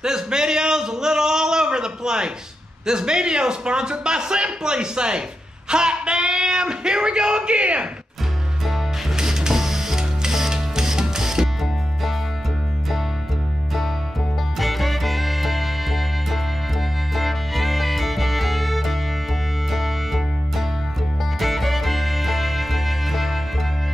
this video's a little all over the place. This video is sponsored by SimpliSafe. Hot damn, here we go again.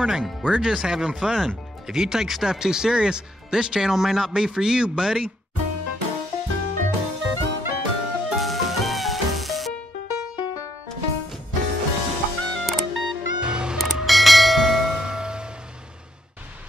Warning, we're just having fun. If you take stuff too serious, this channel may not be for you, buddy.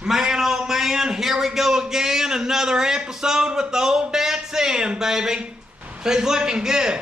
Man, oh man, here we go again. Another episode with the old Datsun, baby. She's looking good.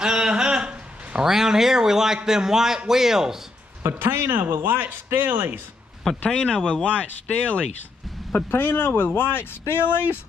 Uh huh. Around here, we like them white wheels. Patina with white steelies. Patina with white steelies. Patina with white steelies.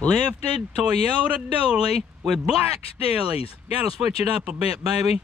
Lifted Toyota Dually with black steelies. Gotta switch it up a bit, baby.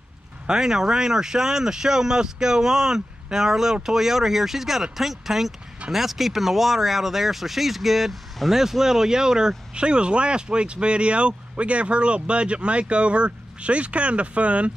Hey, now rain or shine, the show must go on. Now our little Toyota here, she's got a tank tank, and that's keeping the water out of there, so she's good. And this little Yoder, she was last week's video. We gave her a little budget makeover. She's kind of fun.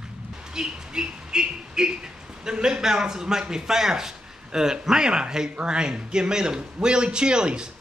Them New Balances make me fast. Uh, man, I hate rain. Give me the willy chilies.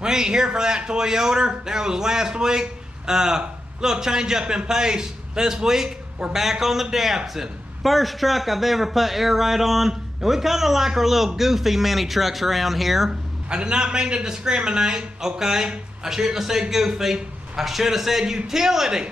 We ain't here for that Toyota. That was last week. Uh, little change up in pace. This week, we're back on the Datsun. First truck I've ever put air ride on. And we kind of like our little goofy mini trucks around here. I did not mean to discriminate, okay? I shouldn't have said goofy. I should have said utility.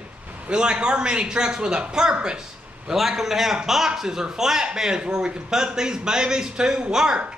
We like our mini trucks with a purpose. We like them to have boxes or flatbeds where we can put these babies to work.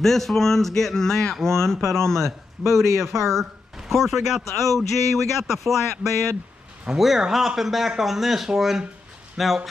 This one's getting that one put on the booty of her. Of course, we got the OG, we got the flatbed, and we are hopping back on this one. Now,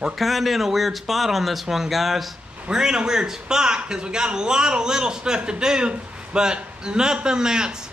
we're kind of in a weird spot on this one, guys. We're in a weird spot because we got a lot of little stuff to do, but nothing that's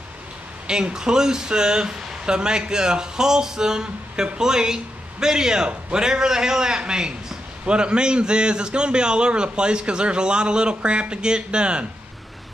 inclusive to make a wholesome, complete video. Whatever the hell that means. What it means is it's gonna be all over the place because there's a lot of little crap to get done.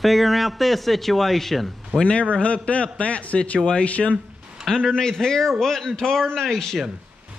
Figuring out this situation. We never hooked up that situation. Underneath here, what in tarnation?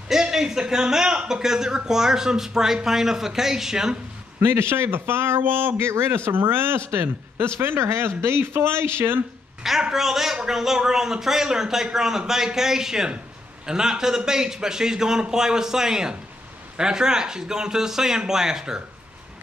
It needs to come out because it requires some spray paintification. Need to shave the firewall, get rid of some rust, and this fender has deflation. After all that, we're gonna load her on the trailer and take her on a vacation. And not to the beach, but she's going to play with sand. That's right, she's going to the sand blaster.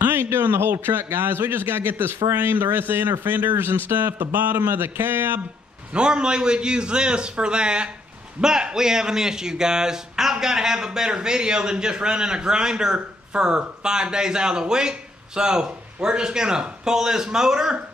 I ain't doing the whole truck, guys. We just gotta get this frame, the rest of the inner fenders and stuff, the bottom of the cab. Normally we'd use this for that, but we have an issue, guys. I've gotta have a better video than just running a grinder for five days out of the week. So we're just gonna pull this motor,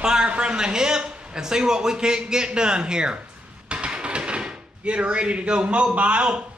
fire from the hip, and see what we can't get done here. Get her ready to go mobile.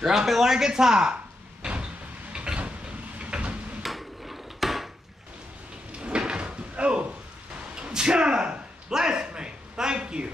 Drop it like it's hot. Oh, God, bless me. Thank you.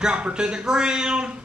Drop her to the ground.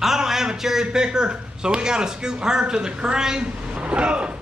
I don't have a cherry picker, so we gotta scoop her to the crane. Oh.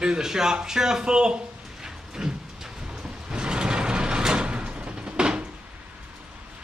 Do the shop shuffle.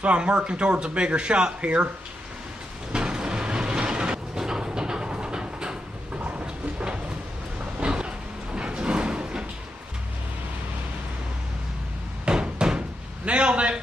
So I'm working towards a bigger shop here. Nailed it.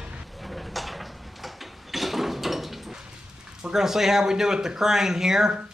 We're gonna see how we do with the crane here.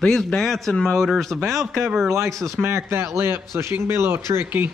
These Datsun motors, the valve cover likes to smack that lip, so she can be a little tricky.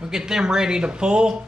We'll get them ready to pull.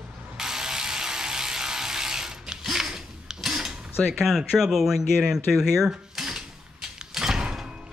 See what kind of trouble we can get into here.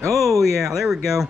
Oh yeah, there we go.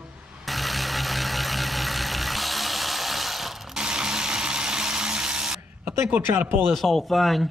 Think we'll try to pull this whole thing.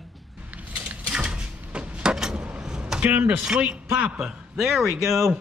Come to sweet papa. There we go.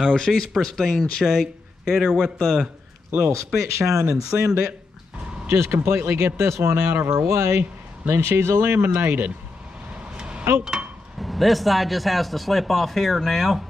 Oh, she's pristine shape. Hit her with the little spit shine and send it. Just completely get this one out of her way. Then she's eliminated. Oh, this side just has to slip off here now.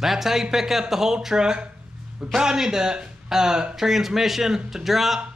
That's how you pick up the whole truck. We probably need the uh, transmission to drop.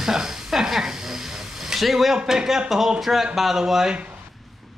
she will pick up the whole truck, by the way.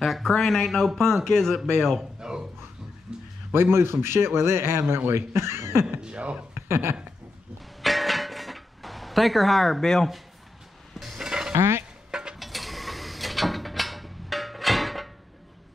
That crane ain't no punk, is it, Bill? No. We've moved some shit with it, haven't we? Take her higher, Bill. All right.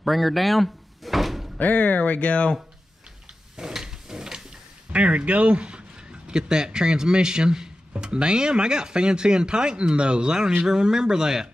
Bring her down. There we go. There we go. Get that transmission. Damn, I got fancy and tightened those. I don't even remember that.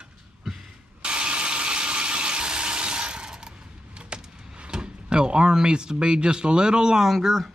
Oh, arm needs to be just a little longer.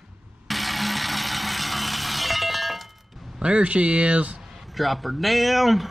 There she is. Drop her down.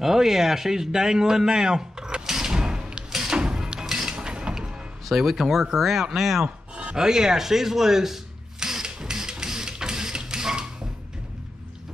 Oh yeah, she's dangling now. See, we can work her out now. Oh yeah, she's loose.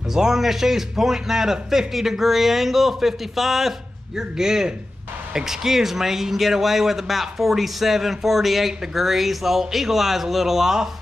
As long as she's pointing at a 50 degree angle, 55, you're good. Excuse me, you can get away with about 47, 48 degrees. The old eagle eye's a little off.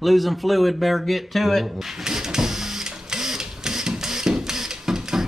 Losing fluid, better get to it.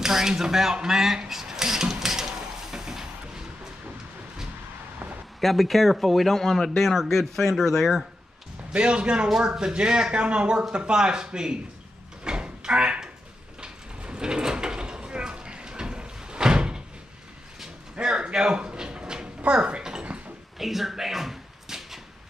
Train's about maxed. Gotta be careful, we don't want to dent our good fender there. Bill's gonna work the jack, I'm gonna work the five speed. Alright. There we go. Perfect. Ease her down.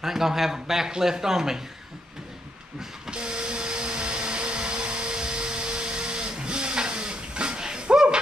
I ain't gonna have a back left on me. Woo!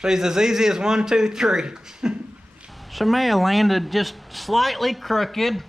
She's as easy as one, two, three. have landed just slightly crooked,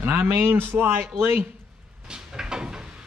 and I mean slightly.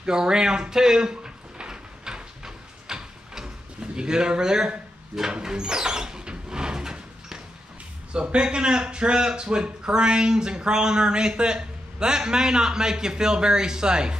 Go round two. You good over there? Yeah, I'm good. So picking up trucks with cranes and crawling underneath it, that may not make you feel very safe.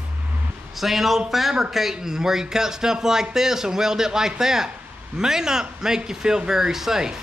Saying old fabricating where you cut stuff like this and weld it like that may not make you feel very safe.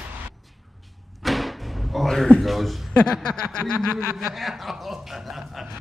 Oh, there he goes. what are you doing now?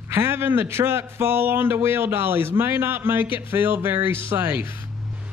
Having the truck fall onto wheel dollies may not make it feel very safe.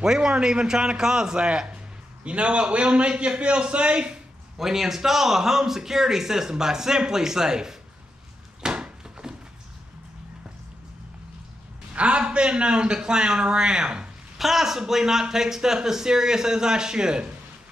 We weren't even trying to cause that. You know what will make you feel safe? When you install a home security system by SimpliSafe. I've been known to clown around, possibly not take stuff as serious as I should.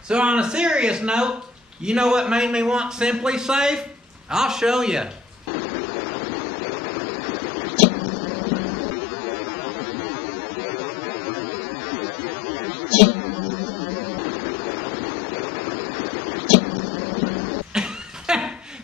So on a serious note, you know what made me want SimpliSafe? I'll show you.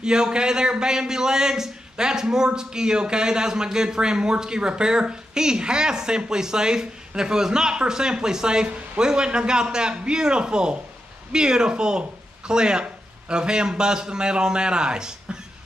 You okay there, Bambi Legs? That's Mortske, okay? That's my good friend Mortske Repair. He has SimpliSafe, and if it was not for SimpliSafe, we wouldn't have got that beautiful, beautiful clip of him busting it on that ice.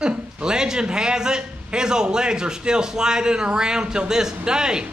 Legend has it, his old legs are still sliding around till this day.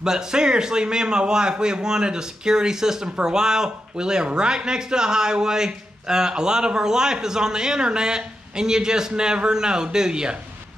But seriously, me and my wife, we have wanted a security system for a while. We live right next to a highway. Uh, a lot of our life is on the internet, and you just never know, do you?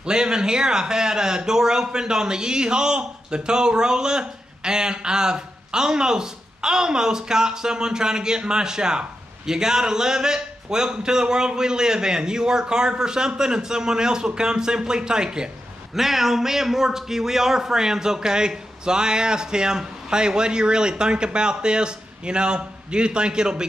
Living here, I've had a door opened on the U-Haul, the tow roller, and I've almost, almost caught someone trying to get in my shop. You gotta love it. Welcome to the world we live in. You work hard for something and someone else will come simply take it. Now, me and Mortske, we are friends, okay? So I asked him, hey, what do you really think about this? You know, do you think it'll be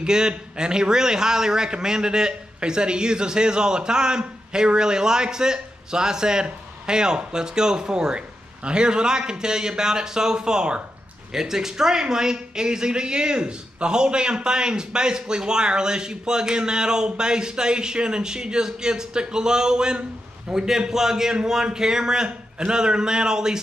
good? And he really highly recommended it. He said he uses his all the time. He really likes it. So I said, hell, let's go for it. Now here's what I can tell you about it so far. It's extremely easy to use. The whole damn thing's basically wireless. You plug in that old base station and she just gets to glowing. And we did plug in one camera. And other than that, all these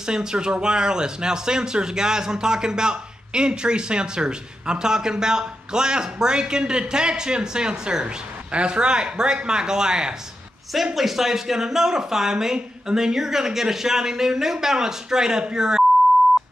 sensors are wireless. Now, sensors, guys, I'm talking about entry sensors. I'm talking about glass breaking detection sensors. That's right, break my glass. SimpliSafe's gonna notify me, and then you're gonna get a shiny new New Balance straight up your ass.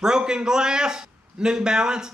Broken glass, New Balance.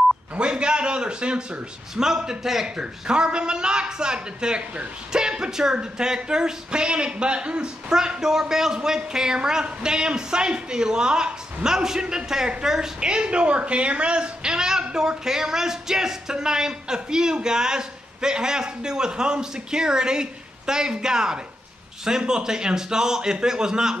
And we've got other sensors, smoke detectors, carbon monoxide detectors, temperature detectors, panic buttons, front doorbells with camera, damn safety locks, motion detectors, indoor cameras, and outdoor cameras, just to name a few guys. If it has to do with home security, they've got it. Simple to install. If it was not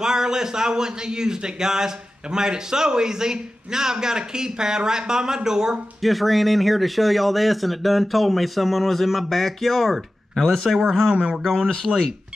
wireless, I wouldn't have used it, guys. I've made it so easy. Now I've got a keypad right by my door. Just ran in here to show y'all this and it done told me someone was in my backyard. Now let's say we're home and we're going to sleep.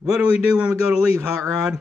What do we do when we go to leave, Hot Rod?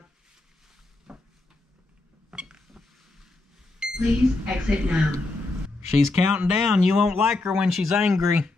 Please exit now. She's counting down. You won't like her when she's angry.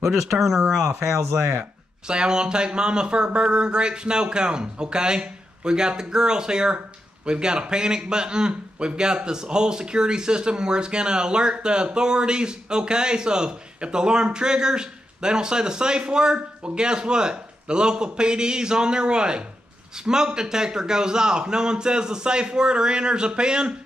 We'll just turn her off. How's that? Say I want to take Mama for a burger and grape snow cone, okay? We've got the girls here. We've got a panic button. We've got this whole security system where it's going to alert the authorities. Okay, so if, if the alarm triggers, they don't say the safe word. Well, guess what? The local PD's on their way. Smoke detector goes off. No one says the safe word or enters a pin.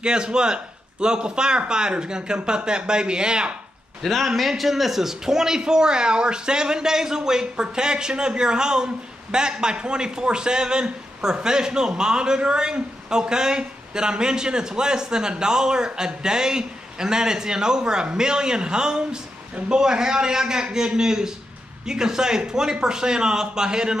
Guess what? Local firefighter's to come put that baby out. Did I mention this is 24 hours, seven days a week protection of your home, backed by 24 7 professional monitoring, okay? Did I mention it's less than a dollar a day and that it's in over a million homes? And boy, howdy, I got good news. You can save 20% off by heading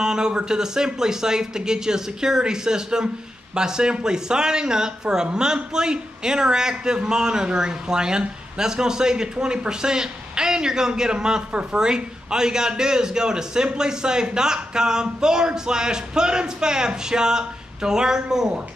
on over to the SimpliSafe to get you a security system by simply signing up for a monthly interactive monitoring plan. That's going to save you 20% and you're going to get a month for free. All you got to do is go to simplisafe.com forward slash Puddin's Fab Shop to learn more.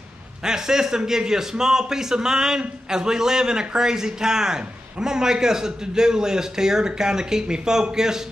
That system gives you a small peace of mind as we live in a crazy time. I'm going to make us a to-do list here to kind of keep me focused.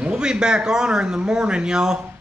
We'll be back on her in the morning, y'all.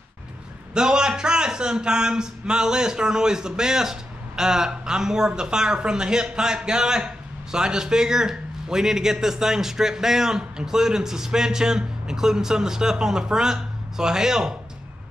Though I try sometimes, my lists aren't always the best. Uh, I'm more of the fire from the hip type guy. So I just figured we need to get this thing stripped down, including suspension, including some of the stuff on the front. So hell,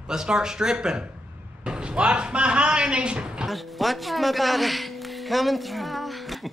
let's start stripping. Watch my hiney. Watch Oh, my God. body coming through.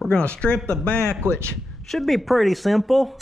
We're gonna strip the back, which should be pretty simple.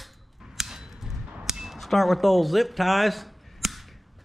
Start with those zip ties.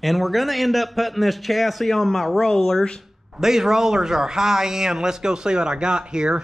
And we're gonna end up putting this chassis on my rollers. These rollers are high end. Let's go see what I got here.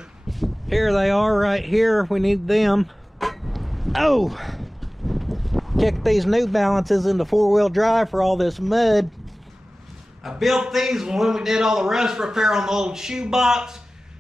Here they are right here. We need them. Oh! Kick these new balances into four-wheel drive for all this mud. I built these when we did all the rust repair on the old shoebox.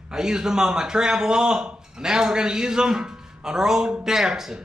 I used them on my travel and now we're gonna use them on our old Datsun.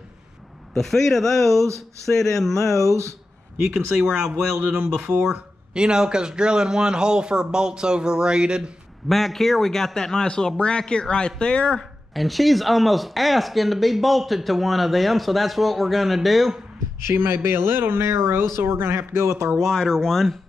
The feet of those sit in those. You can see where I've welded them before. You know, cause drilling one hole for a bolt's overrated. Back here we got that nice little bracket right there. And she's almost asking to be bolted to one of them, so that's what we're gonna do. She may be a little narrow, so we're gonna have to go with our wider one.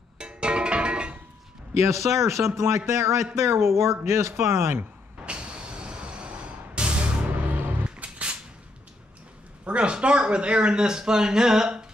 Yes, sir. Something like that right there will work just fine. We're going to start with airing this thing up.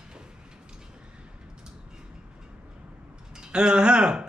Uh-huh.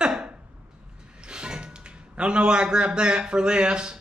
I don't know why I grabbed that for this.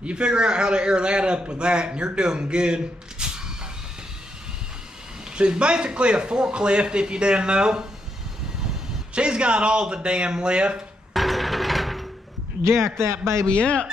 You figure out how to air that up with that and you're doing good. She's basically a forklift if you didn't know. She's got all the damn lift. Jack that baby up.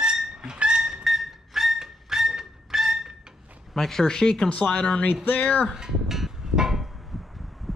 Make sure she can slide underneath there.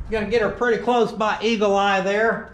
Gonna get her pretty close by Eagle Eye there.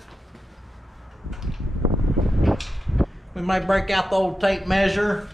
We might break out the old tape measure.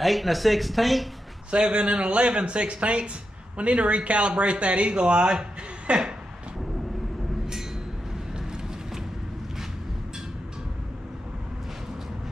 Eight and a sixteenth, seven and eleven sixteenths. We need to recalibrate that eagle eye.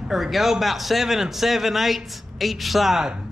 there we go, about seven and seven eighths each side.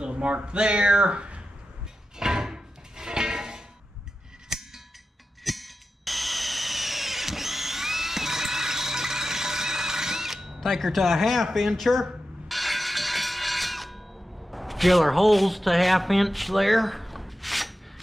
Little mark there. Take her to a half incher. Drill her holes to half inch there.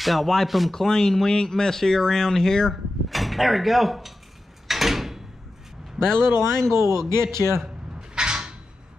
Gotta wipe them clean. We ain't messy around here. There we go. That little angle will get you.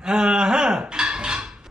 Uh-huh.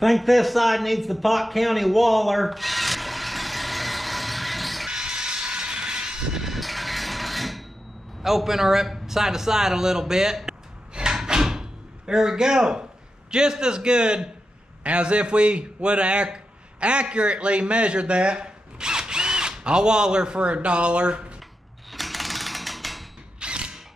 Think this side needs the Pott County Waller. Open her up side to side a little bit. There we go. Just as good as if we would ac accurately measured that. I'll waller for a dollar.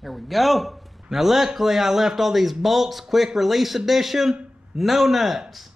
There we go. Now luckily I left all these bolts quick release edition. No nuts.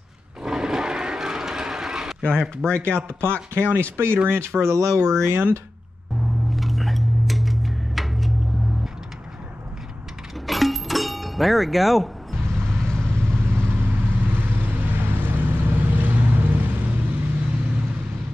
Gonna have to break out the Pott County speed wrench for the lower end. There we go.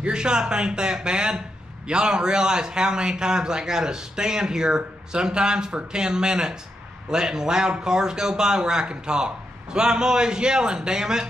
Your shop ain't that bad. Y'all don't realize how many times I gotta stand here, sometimes for 10 minutes, letting loud cars go by where I can talk. So I'm always yelling, damn it.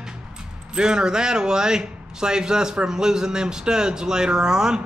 Doing her that away saves us from losing them studs later on.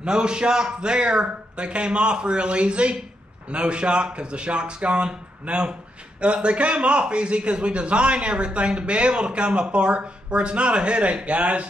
No shock there. They came off real easy. No shock because the shock's gone. No. Uh, they came off easy because we designed everything to be able to come apart where it's not a headache, guys.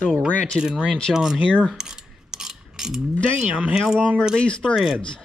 Little ratchet and wrench on here. Damn, how long are these threads?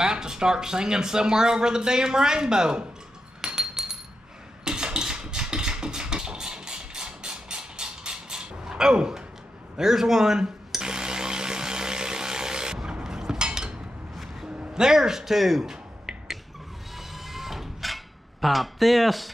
About to start singing somewhere over the damn rainbow. Oh, there's one. There's two. Pop this.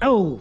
Oh.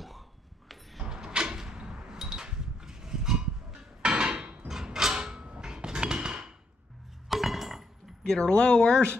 Get her lowers.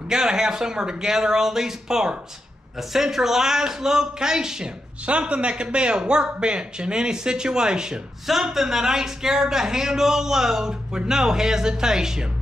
We gotta have somewhere to gather all these parts. A centralized location. Something that could be a workbench in any situation. Something that ain't scared to handle a load with no hesitation.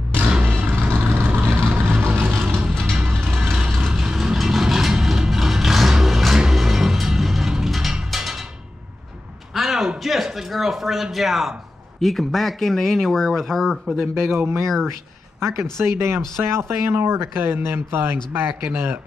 I know just the girl for the job. You can back into anywhere with her with them big old mirrors. I can see damn South Antarctica in them things backing up.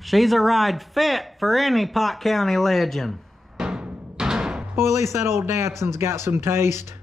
She's a ride fit for any Pott County legend. Boy, at least that old Datsun's got some taste.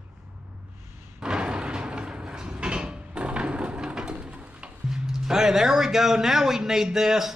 Hey, there we go. Now we need this.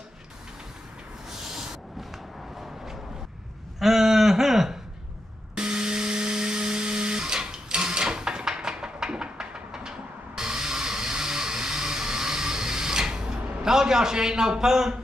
Uh-huh. Told y'all she ain't no punk.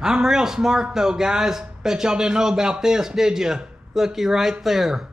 I'm real smart though, guys. Bet y'all didn't know about this, did you? Looky right there.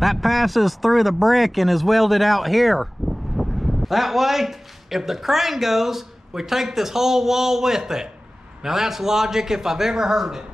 That passes through the brick and is welded out here. That way, if the crane goes, we take this whole wall with it. Now that's logic if I've ever heard it.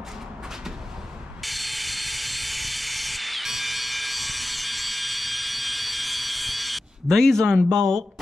These unbolt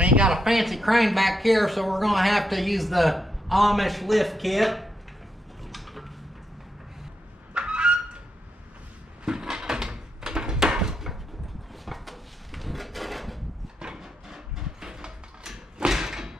We ain't got a fancy crane back here, so we're gonna have to use the Amish lift kit.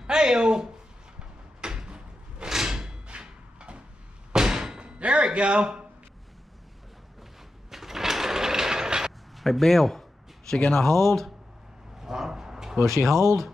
Heyo. There we go. Hey Bill, she gonna hold? Huh? Will she hold?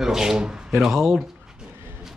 It'll hold. It'll hold.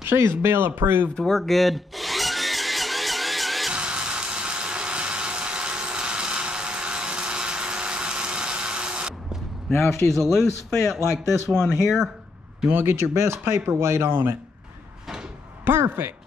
She's bill approved. We're good. Now, if she's a loose fit like this one here, you want to get your best paperweight on it. Perfect.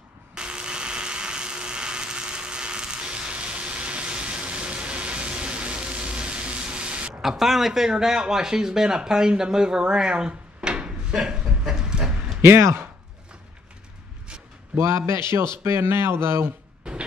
I finally figured out why she's been a pain to move around. yeah. Well, I bet she'll spin now, though.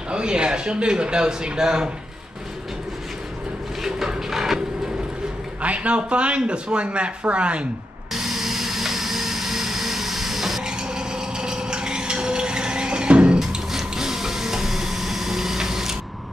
Oh, yeah, she'll do the do-si-do. Ain't no thing to swing that frame.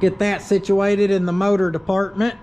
Get that situated in the motor department.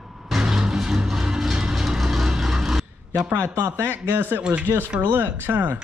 Y'all probably thought that gusset was just for looks, huh?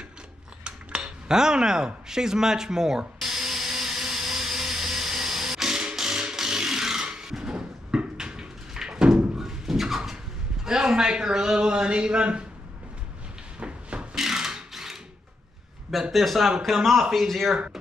Oh no, she's much more. That'll make her a little uneven. Bet this side will come off easier.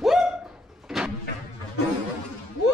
Woo! Woo!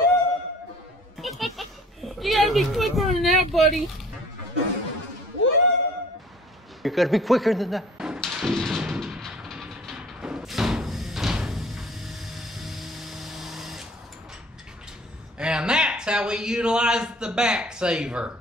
You gotta be quicker than that, buddy. You gotta be quicker than that. And that's how we utilize the back saver.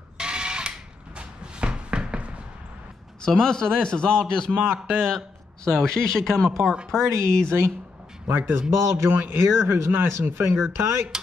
So most of this is all just mocked up, so she should come apart pretty easy. Like this ball joint here, who's nice and finger tight.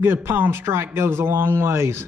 Good palm strike goes a long ways.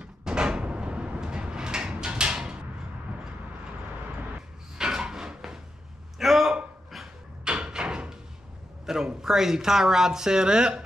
Oh! That old crazy tie rod set up.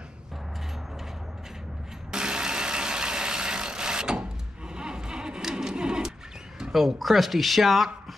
Old crusty shock.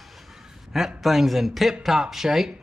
That thing's in tip-top shape.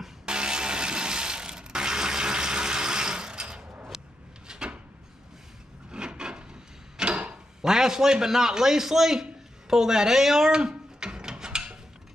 Lastly, but not leastly, pull that A-arm.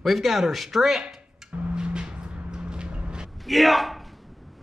We've got her stripped. Yeah,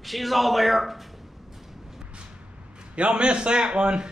she's all there. Y'all missed that one.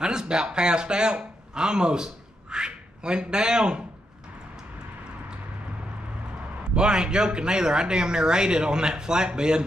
I just about passed out. Almost went down. Boy, I ain't joking either. I damn near ate it on that flatbed.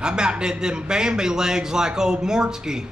I about did them Bambi legs like old Mortske.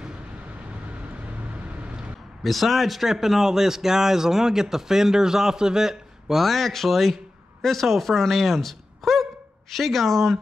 Besides stripping all this, guys, I want to get the fenders off of it. Well, actually, this whole front end's, whoop, she gone.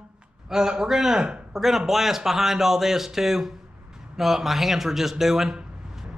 Uh, we're gonna we're gonna blast behind all this too. You Know what my hands were just doing?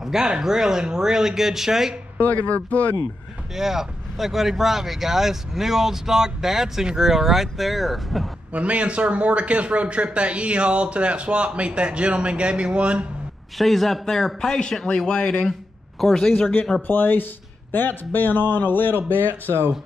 I've got a grill in really good shape. Looking for pudding. Yeah, look what he brought me, guys. New old stock Datsun grill right there. when me and Sir Mordecus road trip that Yeehaw to that swap meet, that gentleman gave me one. She's up there patiently waiting. Of course, these are getting replaced. That's been on a little bit, so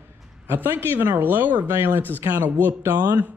I think even our lower valence is kind of whooped on.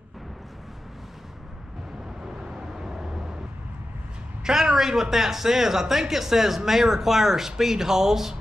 Trying to read what that says. I think it says may require speed holes.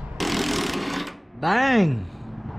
Dang.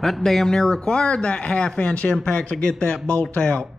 That damn near required that half inch impact to get that bolt out.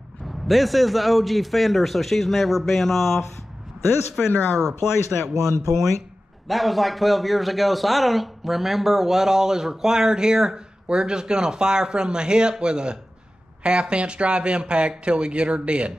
This is the OG fender, so she's never been off. This fender I replaced at one point. That was like 12 years ago, so I don't remember what all is required here. We're just gonna fire from the hip with a half inch drive impact till we get her dead.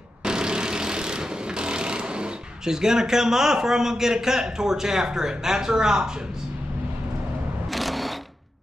She's gonna come off or I'm gonna get a cutting torch after it. That's her options.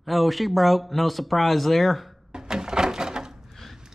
Oh, she broke. No surprise there.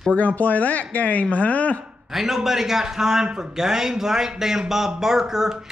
We're gonna play that game, huh? Ain't nobody got time for games. I ain't damn Bob Barker.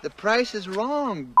The price is wrong.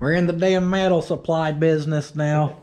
We're in the damn metal supply business now.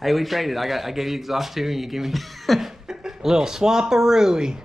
Hey, we traded. I got. I gave you exhaust too, and you give me. A little swapperooey.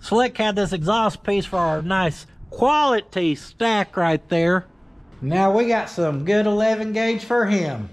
Slick had this exhaust piece for our nice quality stack right there. Now we got some good 11 gauge for him.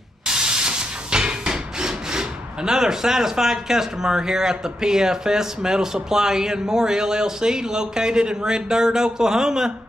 Another satisfied customer here at the PFS Metal Supply and More LLC located in Red Dirt, Oklahoma.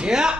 Yep.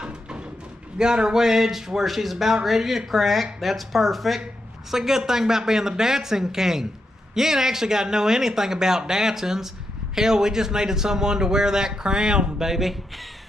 got her wedged where she's about ready to crack. That's perfect. It's a good thing about being the Datsun King. You ain't actually got to know anything about Datsuns. Hell, we just needed someone to wear that crown, baby.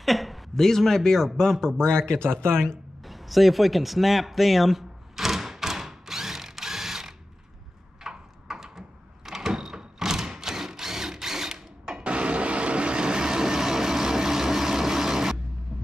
These may be our bumper brackets, I think. See if we can snap them.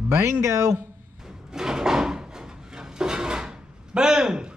Bingo. Boom.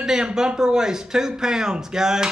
That damn bumper weighs two pounds, guys.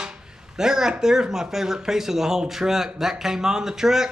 That right there is my favorite piece of the whole truck. That came on the truck.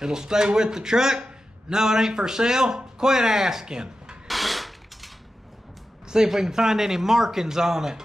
It'll stay with the truck. No, it ain't for sale. Quit asking. See if we can find any markings on it.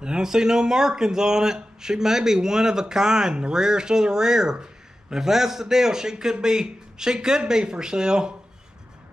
I don't see no markings on it. She may be one of a kind, the rarest of the rare. And if that's the deal, she could be she could be for sale.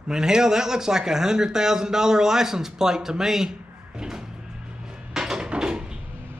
I mean, hell, that looks like a hundred thousand dollar license plate to me.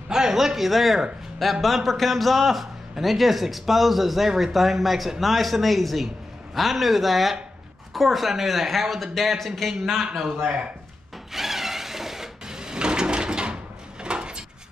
Hey, looky there. That bumper comes off and it just exposes everything, makes it nice and easy. I knew that. Of course I knew that. How would the Datsun King not know that?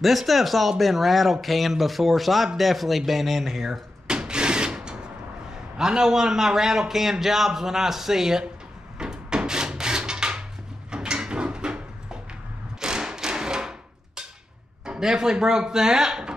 This stuff's all been rattle canned before, so I've definitely been in here. I know one of my rattle can jobs when I see it. Definitely broke that.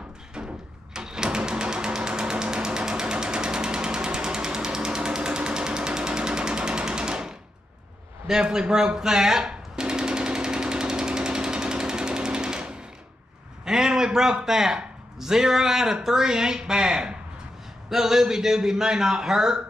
Definitely broke that. And we broke that. Zero out of three ain't bad. The looby dooby may not hurt.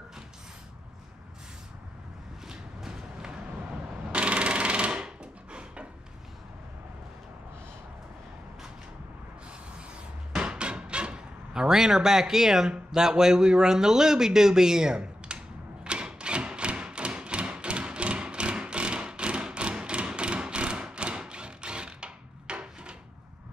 I ran her back in, that way we run the looby dooby in.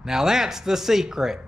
Now that's the secret.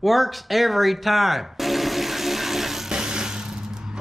Works every time.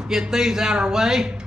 Get these out of our way.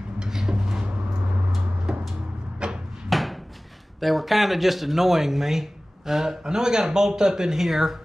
They were kind of just annoying me. Uh, I know we got a bolt up in here.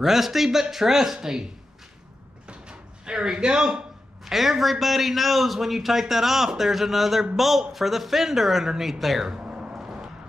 Rusty but trusty. There we go. Everybody knows when you take that off, there's another bolt for the fender underneath there.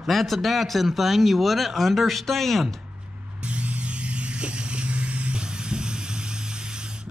That's a Datsun thing you wouldn't understand.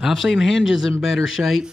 I've seen hinges in better shape.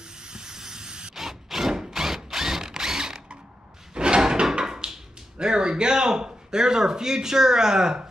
There we go. There's our future uh,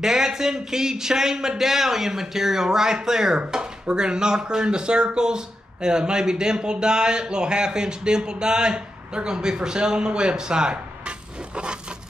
Datsun keychain medallion material right there. We're gonna knock her into circles, uh, maybe dimple die it, little half inch dimple die. They're gonna be for sale on the website.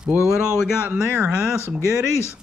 Boy, what all we got in there, huh? Some goodies?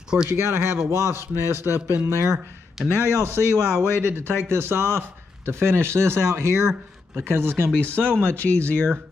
Of course, you gotta have a wasp nest up in there. And now y'all see why I waited to take this off to finish this out here because it's gonna be so much easier.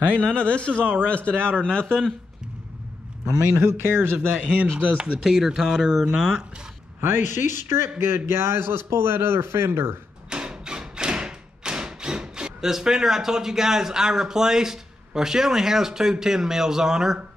Hey, none of this is all rusted out or nothing. I mean, who cares if that hinge does the teeter-totter or not? Hey, she's stripped good, guys. Let's pull that other fender. This fender I told you guys I replaced, well, she only has two 10 mils on her.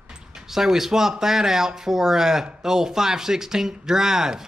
So we swapped that out for uh, the old 5 16 drive.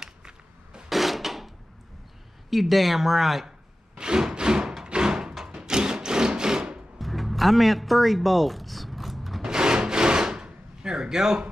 You damn right. I meant three bolts. There we go.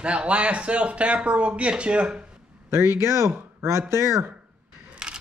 That last self-tapper will get you. There you go, right there.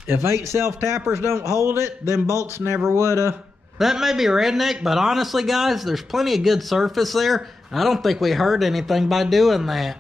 If eight self-tappers don't hold it, then bolts never woulda. That may be redneck, but honestly, guys, there's plenty of good surface there. I don't think we hurt anything by doing that.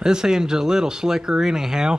This hinge a little slicker anyhow.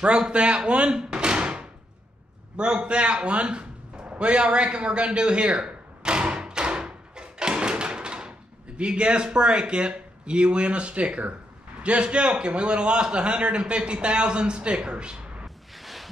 Broke that one. Broke that one. What y'all reckon we're gonna do here? If you guess break it, you win a sticker. Just joking, we would have lost 150,000 stickers.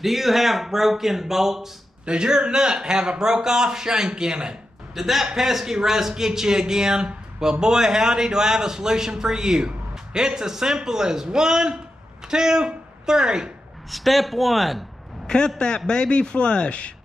Do you have broken bolts? Does your nut have a broke off shank in it? Did that pesky rust get you again? Well, boy, howdy, do I have a solution for you. It's as simple as one, two, three. Step one, cut that baby flush.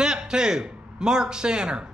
Step two, mark center.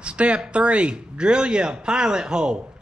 Step three, drill you a pilot hole.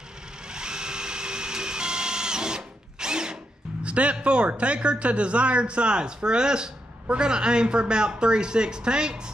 Step four, take her to desired size. For us, we're gonna aim for about 3 sixteenths.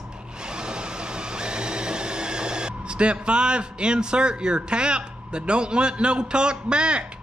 Step five, insert your tap that don't want no talk back.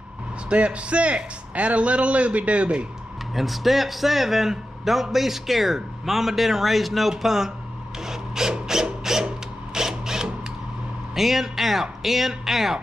Step six, add a little looby dooby. And step seven, don't be scared. Mama didn't raise no punk. In, out, in, out.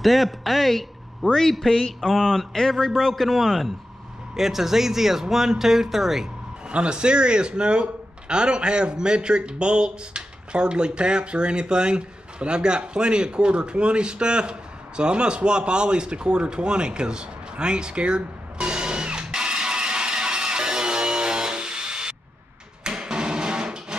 Step eight, repeat on every broken one. It's as easy as one, two, three. On a serious note, I don't have metric bolts, hardly taps or anything, but I've got plenty of quarter 20 stuff. So I'm gonna swap all these to quarter 20 because I ain't scared.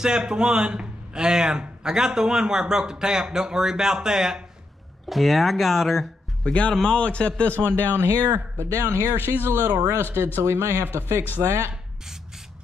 Except one. And I got the one where I broke the tap. Don't worry about that. Yeah, I got her. We got them all except this one down here. But down here, she's a little rusted, so we may have to fix that.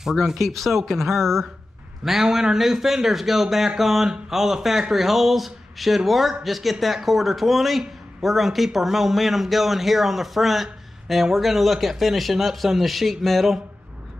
We're gonna keep soaking her. Now when our new fenders go back on, all the factory holes should work. Just get that quarter 20. We're gonna keep our momentum going here on the front. And we're gonna look at finishing up some of the sheet metal.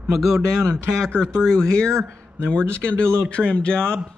I'm gonna go down and tack her through here. Then we're just gonna do a little trim job.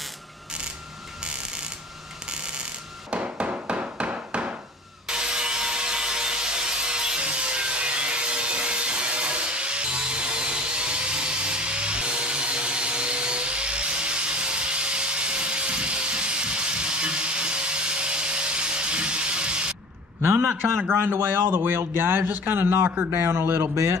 Now I'm not trying to grind away all the weld guys, just kind of knock her down a little bit.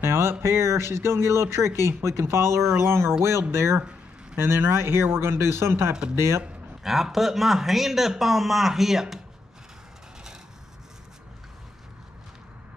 Now up here, she's gonna get a little tricky. We can follow her along her weld there. And then right here, we're gonna do some type of dip. I put my hand up on my hip.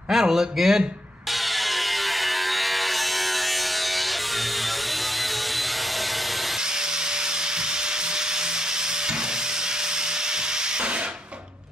That'll look good.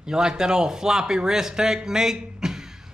You like that old floppy wrist technique?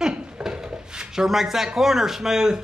sure makes that corner smooth.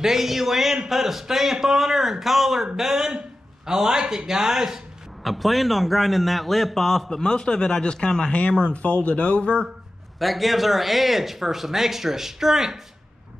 D-U-N, put a stamp on her and call her done. I like it, guys. I planned on grinding that lip off, but most of it I just kind of hammer and fold it over. That gives her an edge for some extra strength.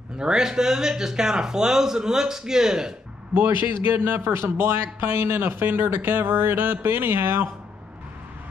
And the rest of it just kind of flows and looks good. Boy, she's good enough for some black paint and a fender to cover it up anyhow.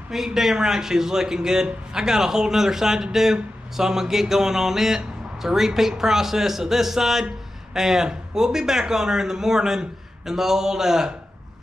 Ain't damn right she's looking good. I got a whole nother side to do, so I'm gonna get going on it. It's a repeat process of this side, and we'll be back on her in the morning in the old uh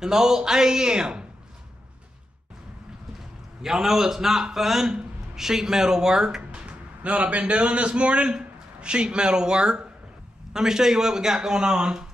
in the old AM. Y'all know it's not fun. Sheet metal work. Know what I've been doing this morning? Sheet metal work. Let me show you what we got going on.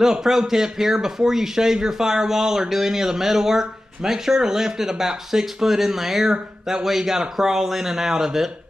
Little pro tip here, before you shave your firewall or do any of the metal work, make sure to lift it about six foot in the air. That way you gotta crawl in and out of it.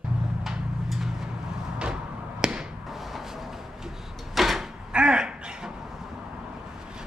Alright.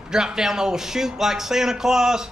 Drop down the old chute like Santa Claus.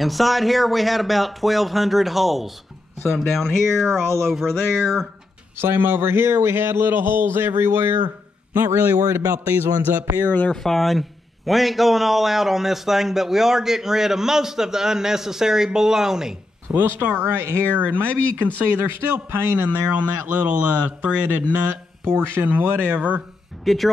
Inside here we had about 1,200 holes. Some down here, all over there. Same over here, we had little holes everywhere. Not really worried about these ones up here, they're fine. We ain't going all out on this thing, but we are getting rid of most of the unnecessary baloney. So we'll start right here, and maybe you can see there's still paint in there on that little uh, threaded nut portion, whatever. Get your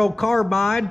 old carbide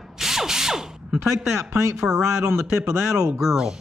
and take that paint for a ride on the tip of that old girl.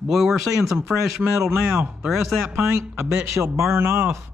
Boy, we're seeing some fresh metal now. The rest of that paint, I bet she'll burn off.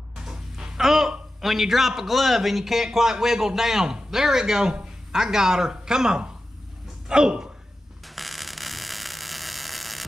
Oh, when you drop a glove and you can't quite wiggle down. There we go. I got her. Come on. Oh.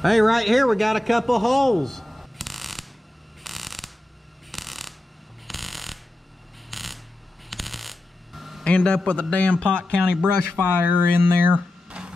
Hey, right here we got a couple holes. End up with a damn Pott County brush fire in there.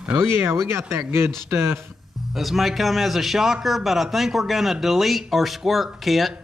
Oh yeah, we got that good stuff. This may come as a shocker, but I think we're gonna delete our squirt kit.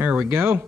There we go.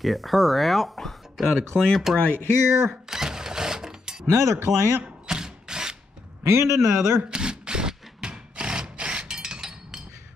Get her out. Got a clamp right here. Another clamp. And another.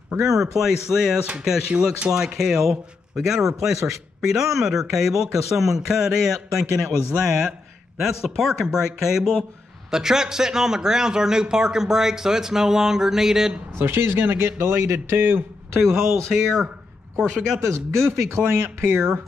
We're gonna replace this because she looks like hell. We gotta replace our speedometer cable because someone cut it thinking it was that. That's the parking brake cable. The truck sitting on the ground's our new parking brake, so it's no longer needed. So she's gonna get deleted too. Two holes here. Of course, we got this goofy clamp here.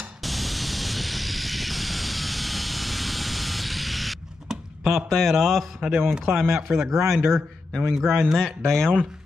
Pop that off. I didn't want to climb out for the grinder. And we can grind that down.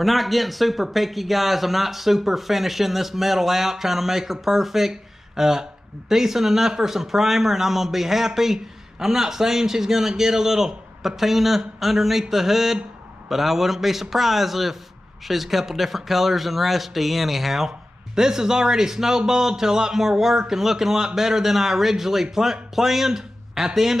We're not getting super picky, guys. I'm not super finishing this metal out, trying to make her perfect. Uh, decent enough for some primer, and I'm going to be happy. I'm not saying she's going to get a little patina underneath the hood, but I wouldn't be surprised if she's a couple different colors and rusty anyhow. This has already snowballed to a lot more work and looking a lot better than I originally pl planned. At the end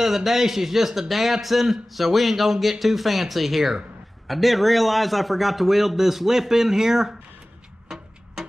of the day, she's just a Datsun, so we ain't gonna get too fancy here. I did realize I forgot to weld this lip in here.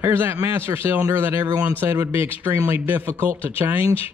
Here's that master cylinder that everyone said would be extremely difficult to change.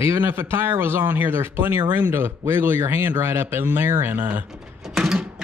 Even if a tire was on here, there's plenty of room to wiggle your hand right up in there and uh,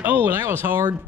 oh, that was hard.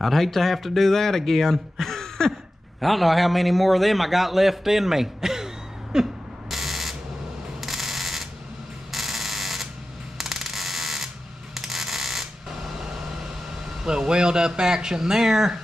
I'd hate to have to do that again. I don't know how many more of them I got left in me. Little weld up action there.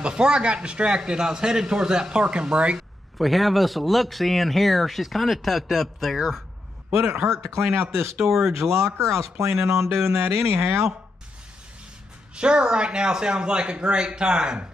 Before I got distracted, I was headed towards that parking brake. If we have us a look-see in here, she's kind of tucked up there. Wouldn't hurt to clean out this storage locker. I was planning on doing that anyhow. Sure, right now sounds like a great time.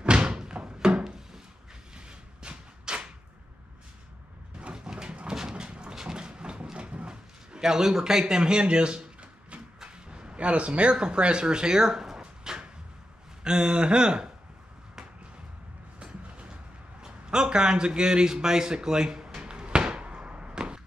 Gotta lubricate them hinges. Got us some air compressors here. Uh-huh. All kinds of goodies, basically.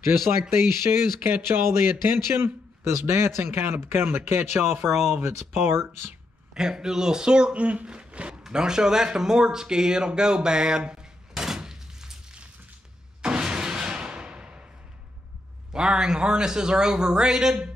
Just like these shoes catch all the attention, this Datsun kind of become the catch-all for all of its parts. Have to do a little sorting. Don't show that to Mortske, it'll go bad. Wiring harnesses are overrated.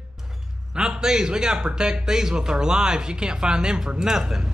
Not these, we gotta protect these with our lives. You can't find them for nothing.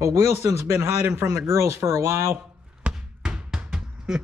Well, Wilson's been hiding from the girls for a while.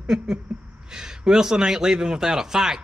Wilson ain't leaving without a fight.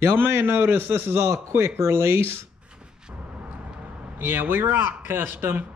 Y'all may have noticed this is all quick release. Yeah, we rock custom.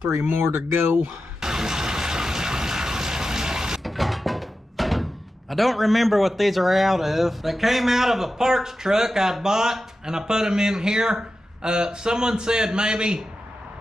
Three more to go. I don't remember what these are out of. They came out of a parts truck I bought and I put them in here. Uh, someone said maybe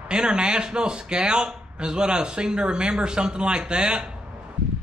International Scout is what I seem to remember, something like that.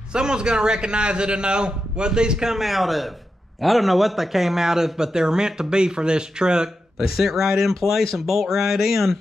Someone's gonna recognize it and know what these come out of. I don't know what they came out of, but they're meant to be for this truck. They sit right in place and bolt right in.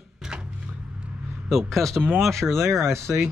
Little custom washer there, I see.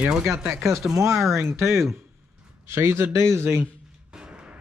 Yeah, we got that custom wiring too. She's a doozy.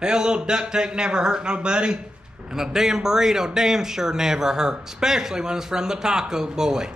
Hell, a little duct tape never hurt nobody. And a damn burrito damn sure never hurt, especially when it's from the taco boy.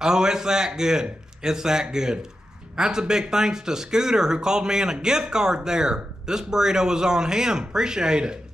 Oh, it's that good. It's that good. That's a big thanks to Scooter who called me in a gift card there. This burrito was on him. Appreciate it.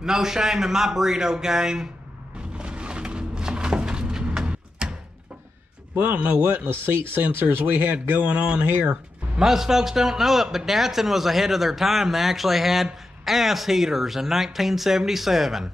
No shame in my burrito game. Well, I don't know what in the seat sensors we had going on here. Most folks don't know it, but Datsun was ahead of their time. They actually had ass heaters in 1977.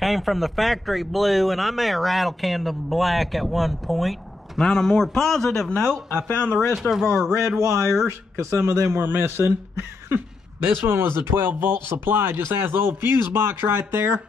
Came from the factory blue, and I may have rattle canned them black at one point. Now, on a more positive note, I found the rest of our red wires, because some of them were missing. this one was the 12 volt supply, just has the old fuse box right there.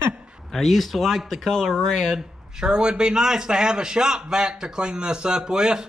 I used to like the color red. Sure would be nice to have a shop vac to clean this up with.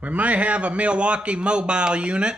We may have a Milwaukee mobile unit.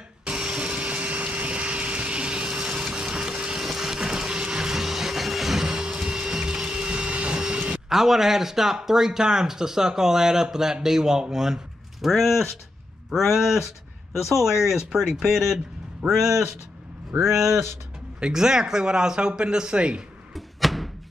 I would have had to stop three times to suck all that up with that DeWalt one. Rust, rust. This whole area is pretty pitted. Rust, rust. Exactly what I was hoping to see.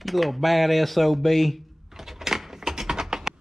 You little bad SOB.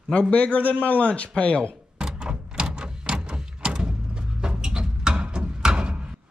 No bigger than my lunch pail.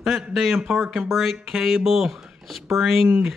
That damn parking brake cable, spring,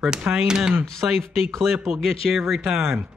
retaining safety clip will get you every time.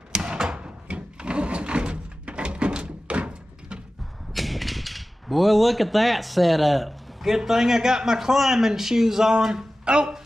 Boy, look at that setup. Good thing I got my climbing shoes on. Oh!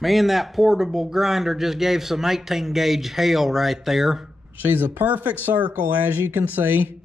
Man, that portable grinder just gave some 18 gauge hail right there. She's a perfect circle, as you can see.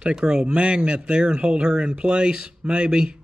Take her old magnet there and hold her in place, maybe.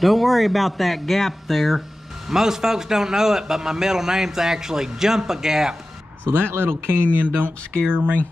Don't worry about that gap there. Most folks don't know it, but my middle name's actually Jump a Gap. So that little canyon don't scare me.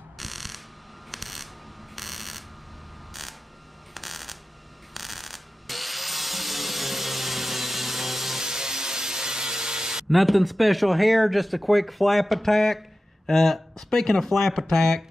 Nothing special here, just a quick flap attack. Uh, speaking of flap attack.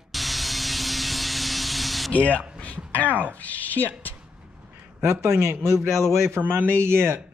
Yeah. Ow, shit. That thing ain't moved out of the way from my knee yet.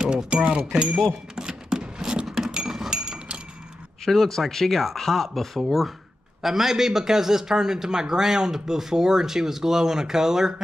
Little throttle cable. She looks like she got hot before. That may be because this turned into my ground before and she was glowing a color.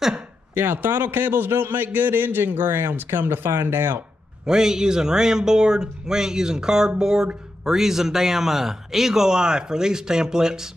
yeah, throttle cables don't make good engine grounds, come to find out. We ain't using ram board, we ain't using cardboard, we're using damn uh, eagle eye for these templates.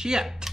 Shit!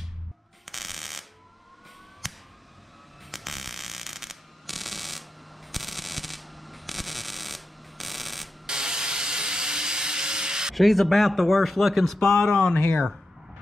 She's about the worst looking spot on here.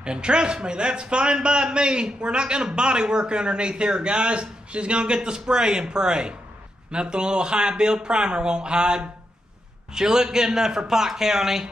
And trust me, that's fine by me. We're not gonna body work underneath here, guys. She's gonna get the spray and pray. Nothing a little high build primer won't hide. She'll look good enough for Pott County.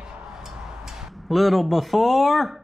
Little before,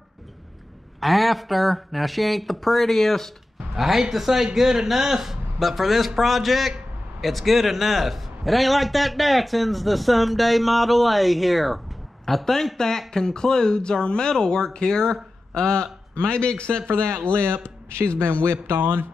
after. Now she ain't the prettiest. I hate to say good enough, but for this project, it's good enough. It ain't like that Datsun's the someday Model A here. I think that concludes our metal work here. Uh, maybe except for that lip. She's been whipped on.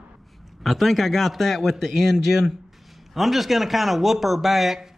I think I got that with the engine. I'm just gonna kind of whoop her back.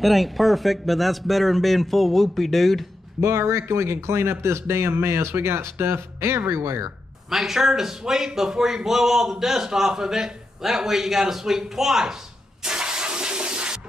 It ain't perfect, but that's better than being full whoopie, dude. Boy, I reckon we can clean up this damn mess. We got stuff everywhere. Make sure to sweep before you blow all the dust off of it. That way you gotta sweep twice.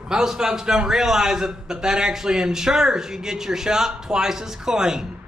Most folks don't realize it, but that actually ensures you get your shop twice as clean.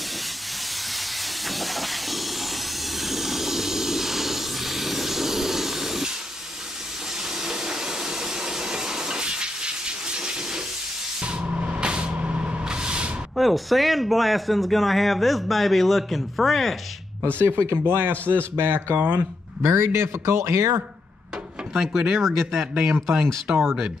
Little sandblasting's gonna have this baby looking fresh. Let's see if we can blast this back on. Very difficult here. I think we'd ever get that damn thing started.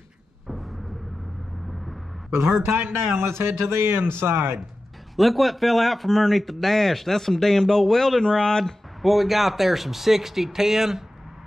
With her tightened down, let's head to the inside. Look what fell out from underneath the dash. That's some damned old welding rod. What we got there, some 60-10,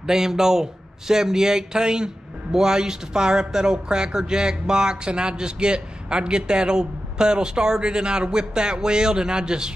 damned old 70-18. Boy, I used to fire up that old Cracker Jack box and I'd just get, I'd get that old pedal started and I'd whip that weld and I just,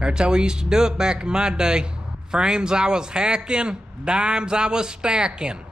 that's how we used to do it back in my day. Frames I was hacking, dimes I was stacking.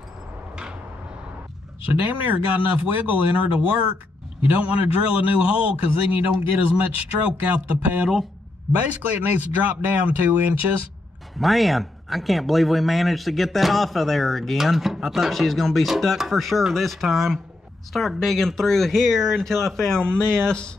So damn near got enough wiggle in her to work. You don't want to drill a new hole because then you don't get as much stroke out the pedal. Basically, it needs to drop down two inches. Man, I can't believe we managed to get that off of there again. I thought she was going to be stuck for sure this time. Start digging through here until I found this.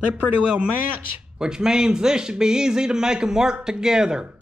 They pretty well match, which means this should be easy to make them work together.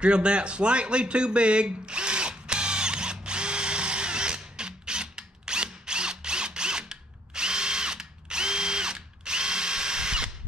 Drilled that slightly too big.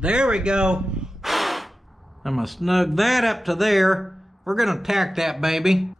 There we go. I'm gonna snug that up to there. We're gonna tack that baby.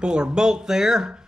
Pull our bolt there.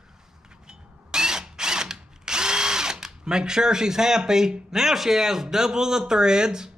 Make sure she's happy. Now she has double the threads.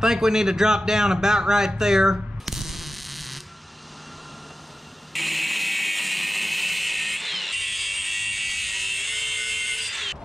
Think we need to drop down about right there.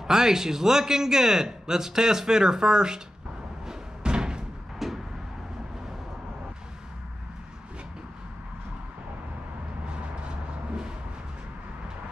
Hey, she's looking good. Let's test fit her first.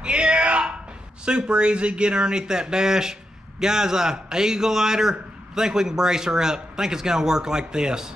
Yeah! Super easy, get underneath that dash. Guys, a Eagle Lighter, I think we can brace her up. I think it's gonna work like this.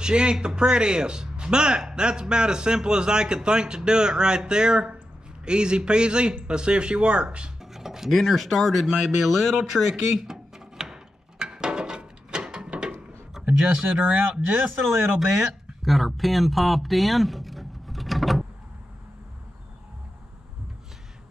She ain't the prettiest, but that's about as simple as I could think to do it right there. Easy peasy. Let's see if she works. Getting her started may be a little tricky. Adjusted her out just a little bit. Got her pin popped in.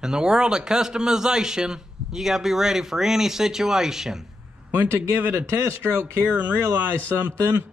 In the world of customization, you gotta be ready for any situation. Went to give it a test stroke here and realized something.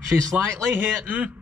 She's slightly hitting.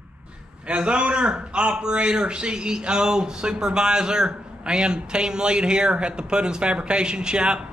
As owner, operator, CEO, supervisor, and team lead here at the Puddins Fabrication Shop,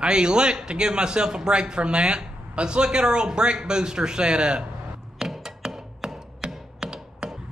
I elect to give myself a break from that. Let's look at our old brake booster setup.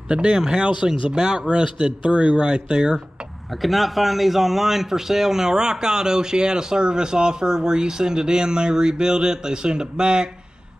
The damn housing's about rusted through right there. I could not find these online for sale. Now, RockAuto, she had a service offer where you send it in, they rebuild it, they send it back.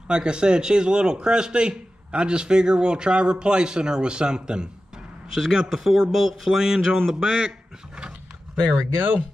Like I said, she's a little crusty. I just figure we'll try replacing her with something. She's got the four bolt flange on the back. There we go.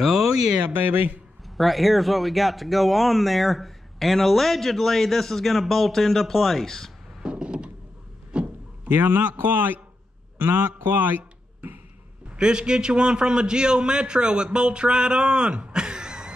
Oh yeah, baby. Right here's what we got to go on there. And allegedly this is gonna bolt into place. Yeah, not quite. Not quite. Just get you one from a Geo Metro. It bolts right on.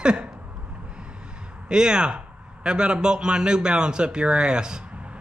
yeah. How about I bolt my New Balance up your ass?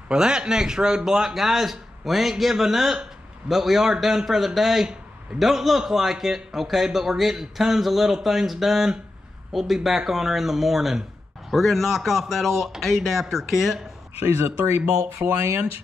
Well, that next roadblock, guys, we ain't giving up, but we are done for the day. It don't look like it, okay, but we're getting tons of little things done. We'll be back on her in the morning. We're gonna knock off that old adapter kit. She's a three bolt flange.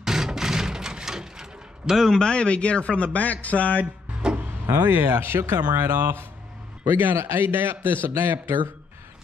Boom, baby, get her from the backside. Oh yeah, she'll come right off. We gotta adapt this adapter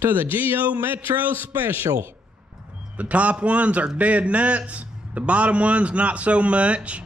to the Geo Metro Special. The top ones are dead nuts. The bottom ones, not so much.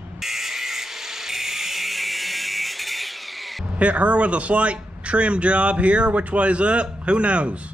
Hit her with a slight trim job here. Which way's up? Who knows?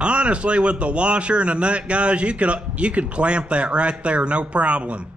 Honestly, with the washer and the nut, guys, you could you could clamp that right there, no problem.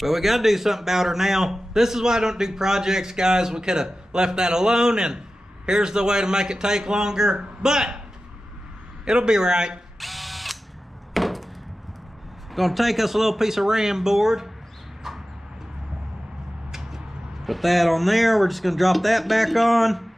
But we gotta do something about her now. This is why I don't do projects, guys. We could have left that alone, and here's the way to make it take longer. But It'll be right. Gonna take us a little piece of ram board. Put that on there. We're just gonna drop that back on.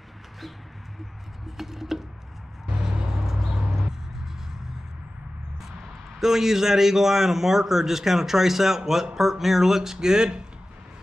Gonna use that eagle eye and a marker, just kind of trace out what perk near looks good.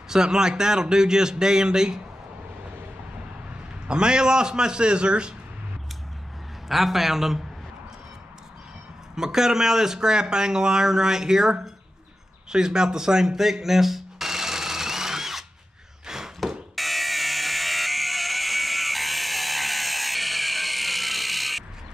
Something like that'll do just dandy. I may have lost my scissors. I found them. I'm gonna cut them out of this scrap angle iron right here. She's about the same thickness.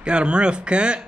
Got them rough cut.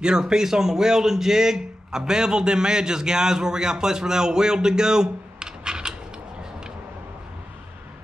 Get our piece on the welding jig. I beveled them edges, guys, where we got a place for that old weld to go.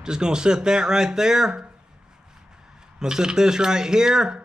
Just gonna set that right there. I'm gonna set this right here.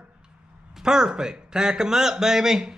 Perfect. Tack them up, baby.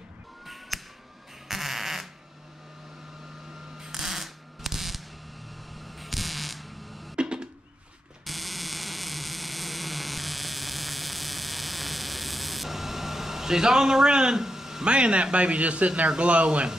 She's on the run. Man, that baby's just sitting there glowing.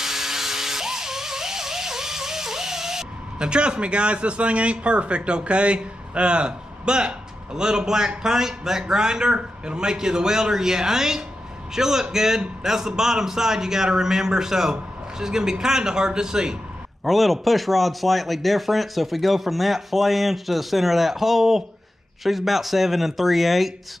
Now trust me guys, this thing ain't perfect, okay? Uh, but a little black paint, that grinder, it'll make you the welder you ain't. She'll look good. That's the bottom side you gotta remember, so she's gonna be kinda hard to see. Our little push rod's slightly different, so if we go from that flange to the center of that hole, she's about seven and three eighths.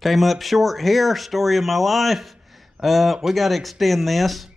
Came up short here, story of my life. Uh, we gotta extend this.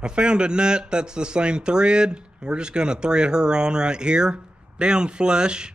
I found a nut that's the same thread. We're just gonna thread her on right here, down flush.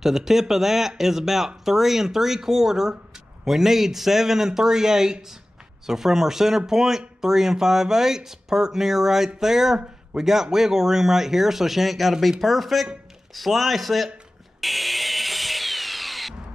To the tip of that is about three and three quarter. We need seven and three eighths. So from our center point, three and five eighths, pert near right there. We got wiggle room right here, so she ain't gotta be perfect. Slice it.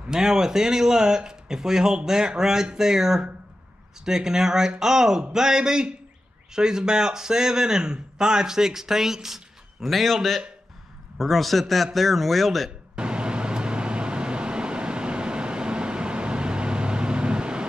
Now with any luck, if we hold that right there, sticking out right, oh baby, she's about seven and five sixteenths. Nailed it. We're gonna set that there and weld it.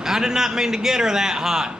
I did not mean to get her that hot.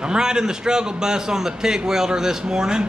I'm riding the struggle bus on the TIG welder this morning.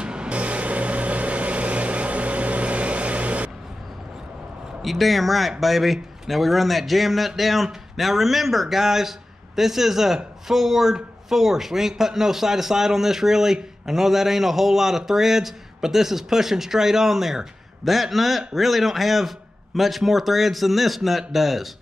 You damn right, baby. Now we run that jam nut down. Now remember, guys, this is a forward force. We ain't putting no side to side on this really. I know that ain't a whole lot of threads, but this is pushing straight on there. That nut really don't have much more threads than this nut does.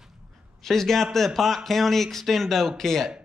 She's got the Pott County Extendo kit.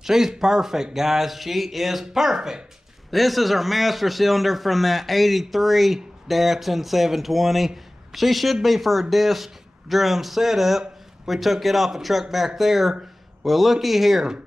She's perfect, guys. She is perfect. This is our master cylinder from that 83 Datsun 720. She should be for a disc drum setup. We took it off a truck back there. Well, looky here.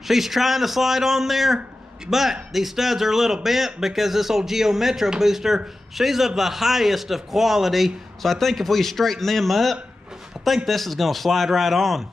She's trying to slide on there, but these studs are a little bent because this old Geo Metro booster, she's of the highest of quality. So I think if we straighten them up, I think this is gonna slide right on.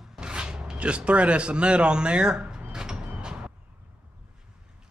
Just thread us a nut on there.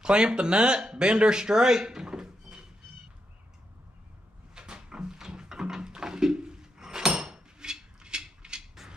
Clamp the nut, bend her straight.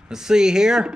Let's see here.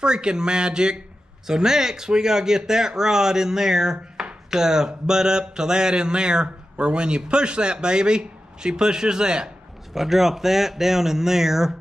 Freaking magic. So next we gotta get that rod in there to butt up to that in there where when you push that baby, she pushes that. So if I drop that down in there,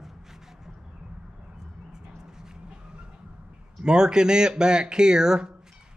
marking it back here,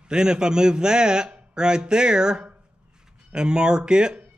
then if I move that right there and mark it,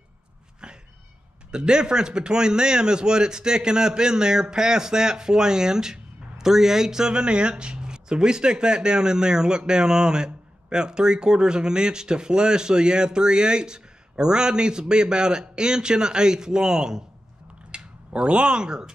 the difference between them is what it's sticking up in there past that flange, 3 eighths of an inch. So we stick that down in there and look down on it, about 3 quarters of an inch to flush, so you add 3 eighths. A rod needs to be about an inch and an eighth long, or longer.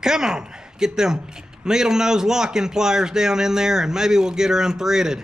Come on, get them needle nose locking pliers down in there and maybe we'll get her unthreaded.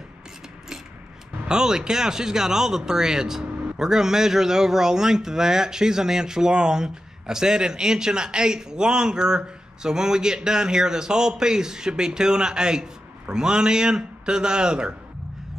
Holy cow, she's got all the threads. We're gonna measure the overall length of that. She's an inch long. I said an inch and an eighth longer. So when we get done here, this whole piece should be two and an eighth from one end to the other.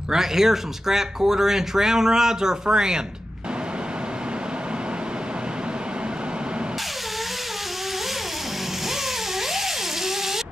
Right here, some scrap quarter inch round rods are a friend.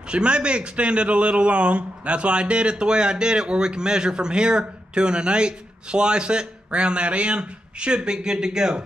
She may be extended a little long. That's why I did it the way I did it, where we can measure from here, two and an eighth, slice it, round that end, should be good to go.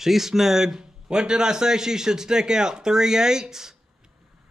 She's snug. What did I say she should stick out? Three eighths?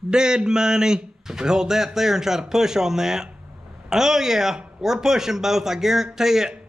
Dead money. If we hold that there and try to push on that. Oh yeah, we're pushing both, I guarantee it.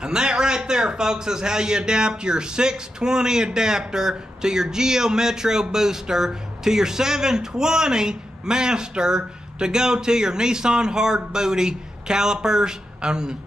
And that right there, folks, is how you adapt your 620 adapter to your Geo Metro booster to your 720 Master to go to your Nissan Hardbody calipers and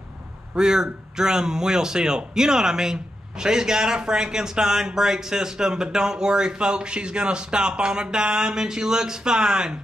rear drum wheel seal. You know what I mean. She's got a Frankenstein brake system, but don't worry, folks, she's gonna stop on a dime and she looks fine.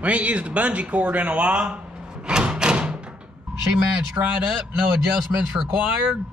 We ain't used the bungee cord in a while. She matched right up, no adjustments required.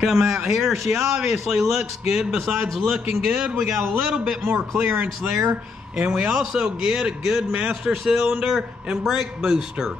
Come out here, she obviously looks good. Besides looking good, we got a little bit more clearance there. And we also get a good master cylinder and brake booster.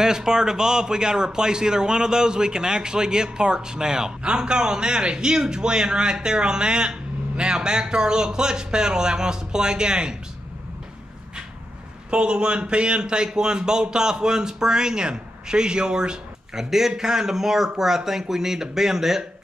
Best part of all, if we got to replace either one of those, we can actually get parts now. I'm calling that a huge win right there on that. Now back to our little clutch pedal that wants to play games. Pull the one pin, take one bolt off one spring, and she's yours. I did kind of mark where I think we need to bend it.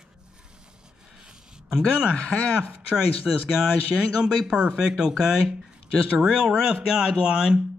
I'm gonna half trace this, guys. She ain't gonna be perfect, okay? Just a real rough guideline.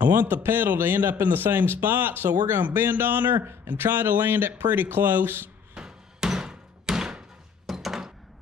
I want the pedal to end up in the same spot, so we're gonna bend on her and try to land it pretty close.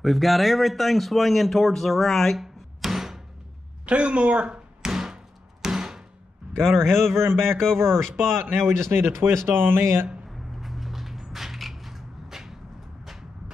We've got everything swinging towards the right. Two more. Got her hovering back over our spot. Now we just need to twist on it.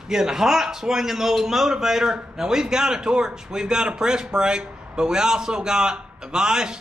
Getting hot swinging the old motivator. Now we've got a torch, we've got a press brake, but we also got a vise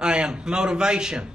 and motivation.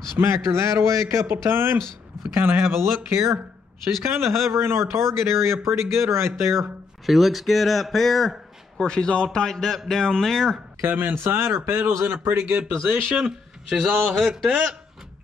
Smacked her that away a couple times. If we kind of have a look here, she's kind of hovering our target area pretty good right there. She looks good up here. Of course, she's all tightened up down there. Come inside, her pedal's in a pretty good position. She's all hooked up.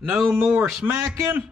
No more smacking.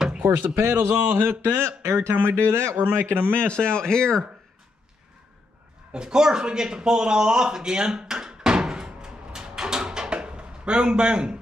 Of course, the pedal's all hooked up. Every time we do that, we're making a mess out here. Of course, we get to pull it all off again. Boom, boom.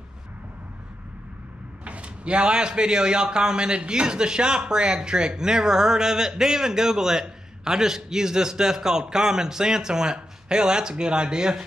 Yeah, last video y'all commented, use the shop rag trick. Never heard of it. Didn't even Google it. I just used this stuff called common sense and went, hell, that's a good idea.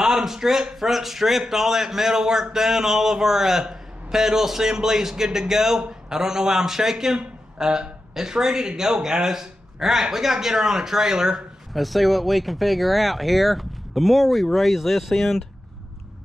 Bottom strip, front stripped, all that metal work done, all of our uh, pedal assemblies good to go. I don't know why I'm shaking. Uh, it's ready to go, guys. All right, we gotta get her on a trailer. Let's see what we can figure out here. The more we raise this end,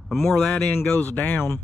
the more that end goes down.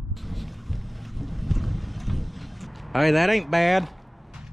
Hey, that ain't bad.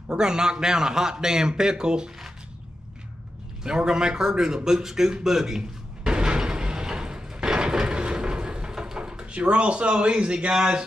We're gonna knock down a hot damn pickle. Then we're gonna make her do the boot scoop boogie. She rolls so easy, guys.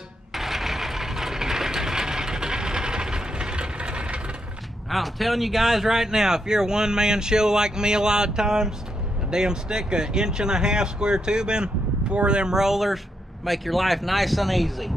I'm telling you guys right now, if you're a one-man show like me a lot of times, a damn stick an inch and a half square tubing, four of them rollers, make your life nice and easy.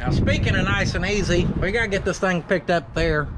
Now speaking of nice and easy, we gotta get this thing picked up there.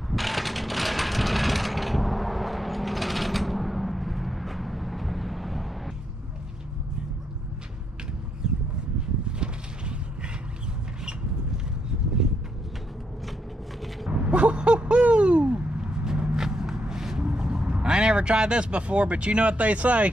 Tried this before, but you know what they say.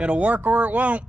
It'll work or it won't.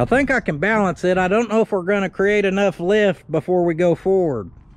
I think I can balance it. I don't know if we're going to create enough lift before we go forward.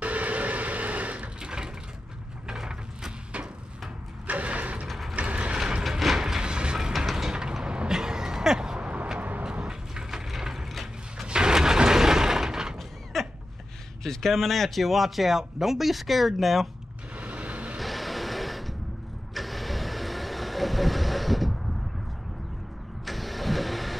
She's coming at you. Watch out. Don't be scared now.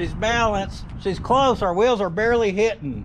She's balanced. She's close. Our wheels are barely hitting.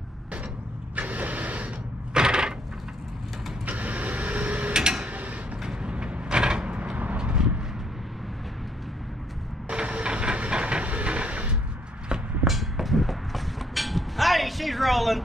Hey, she's rolling.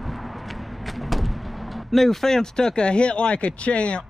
New fence took a hit like a champ.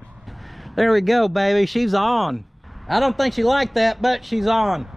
There we go, baby. She's on. I don't think she liked that, but she's on.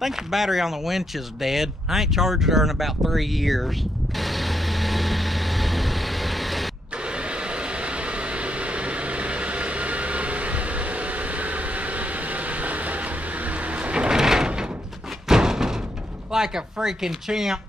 I think the battery on the winch is dead. I ain't charged her in about three years. Like a freaking champ.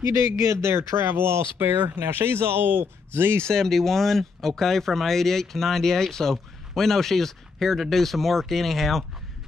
You did good there, Travel All Spare. Now, she's an old Z71, okay, from 88 to 98, so we know she's here to do some work anyhow.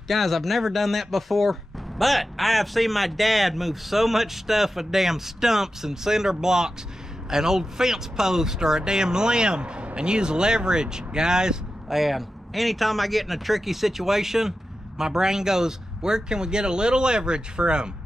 Guys, I've never done that before, but I have seen my dad move so much stuff with damn stumps and cinder blocks, an old fence post or a damn limb, and use leverage, guys. And anytime I get in a tricky situation, my brain goes, where can we get a little leverage from?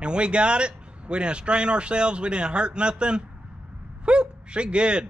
And we got it. We didn't strain ourselves. We didn't hurt nothing. Whew, she good.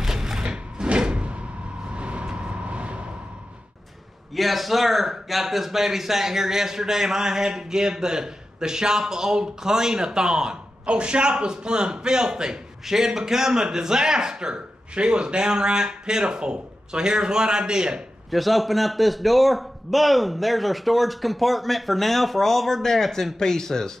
Yes, sir. Got this baby sat here yesterday and I had to give the, the shop old clean-a-thon. Oh, shop was plumb filthy. She had become a disaster. She was downright pitiful. So here's what I did. Just open up this door, boom, there's our storage compartment for now for all of our dancing pieces.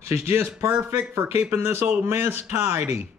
She's just perfect for keeping this old mess tidy.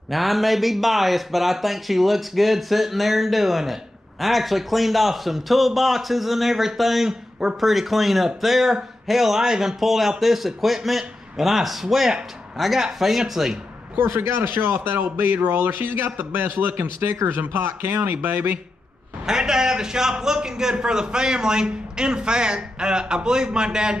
Now I may be biased, but I think she looks good sitting there and doing it. I actually cleaned off some toolboxes and everything. We're pretty clean up there. Hell, I even pulled out this equipment and I swept. I got fancy. Of course, we gotta show off that old bead roller. She's got the best looking stickers in Pott County, baby. Had to have the shop looking good for the family. In fact, uh, I believe my dad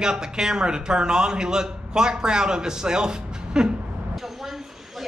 got the camera to turn on. He looked quite proud of himself. The ones, like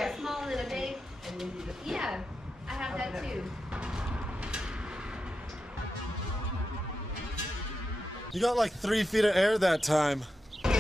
You got like three feet of air that time. This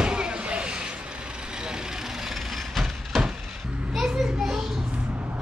is base.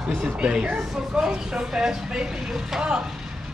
This is base. Careful, go so fast, baby, you'll fall.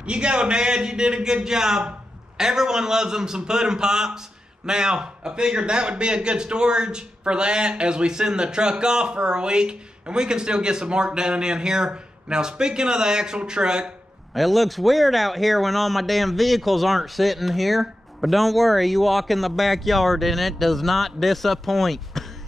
You go, Dad. You did a good job. Everyone loves them some pudding pops. Now, I figured that would be a good storage for that as we send the truck off for a week, and we can still get some work done in here. Now, speaking of the actual truck, it looks weird out here when all my damn vehicles aren't sitting here. But don't worry, you walk in the backyard and it does not disappoint.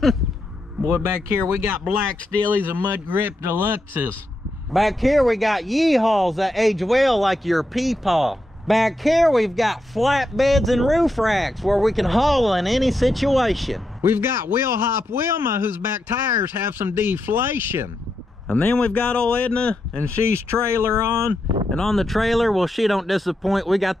Boy, back here we got black steelies and mud grip deluxes. Back here we got yeehaws that age well like your peepaw. Back here we've got flatbeds and roof racks where we can haul in any situation. We've got Wheel Hop Wilma whose back tires have some deflation. And then we've got old Edna and she's trailer on. And on the trailer, well, she don't disappoint. We got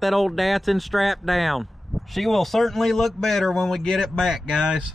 that old Datsun strapped down. She will certainly look better when we get it back, guys.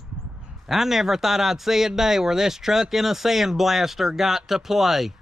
I never thought I'd see a day where this truck and a sandblaster got to play.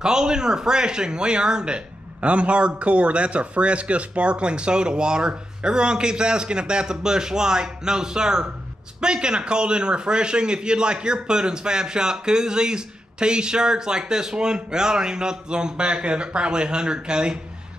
Cold and refreshing, we earned it. I'm hardcore. That's a Fresca sparkling soda water. Everyone keeps asking if that's a Busch Light. No, sir. Speaking of cold and refreshing, if you'd like your Puddin's Fab Shop koozies, t-shirts like this one, well, I don't even know what's on the back of it, probably 100K.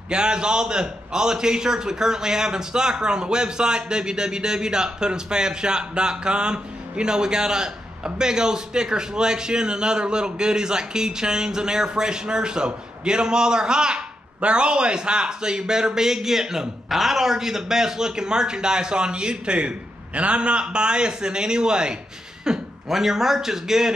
Guys, all the all the t-shirts we currently have in stock are on the website, www.puddinsfabshop.com. You know, we got a, a big old sticker selection and other little goodies like keychains and air fresheners, so get them while they're hot. They're always hot, so you better be getting them. I'd argue the best looking merchandise on YouTube. And I'm not biased in any way. when your merch is good,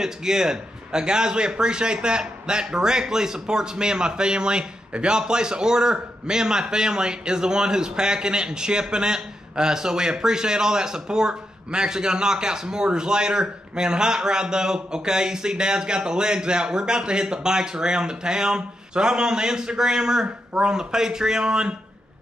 it's good. Uh, guys, we appreciate that. That directly supports me and my family. If y'all place an order, me and my family is the one who's packing it and shipping it. Uh, so we appreciate all that support. I'm actually gonna knock out some orders later. Man, hot rod though, okay, you see Dad's got the legs out. We're about to hit the bikes around the town. So I'm on the Instagrammer, we're on the Patreon.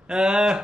Uh,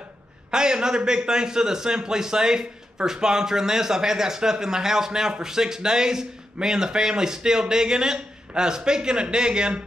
hey, another big thanks to the SimpliSafe. For sponsoring this. I've had that stuff in the house now for six days. Me and the family still digging it. Uh, speaking of digging,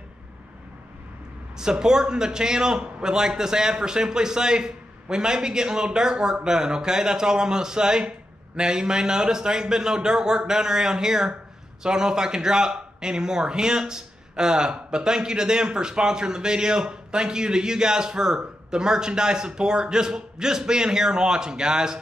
supporting the channel with like this ad for SimpliSafe, we may be getting a little dirt work done, okay? That's all I'm gonna say. Now you may notice there ain't been no dirt work done around here, so I don't know if I can drop any more hints. Uh, but thank you to them for sponsoring the video. Thank you to you guys for the merchandise support. Just just being here and watching, guys.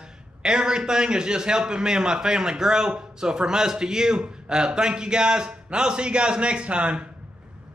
Everything is just helping me and my family grow. So from us to you, uh, thank you guys, and I'll see you guys next time.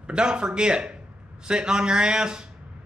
But don't forget, sitting on your ass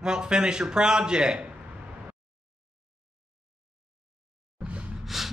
won't finish your project.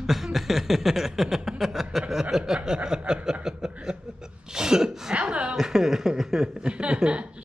Hello.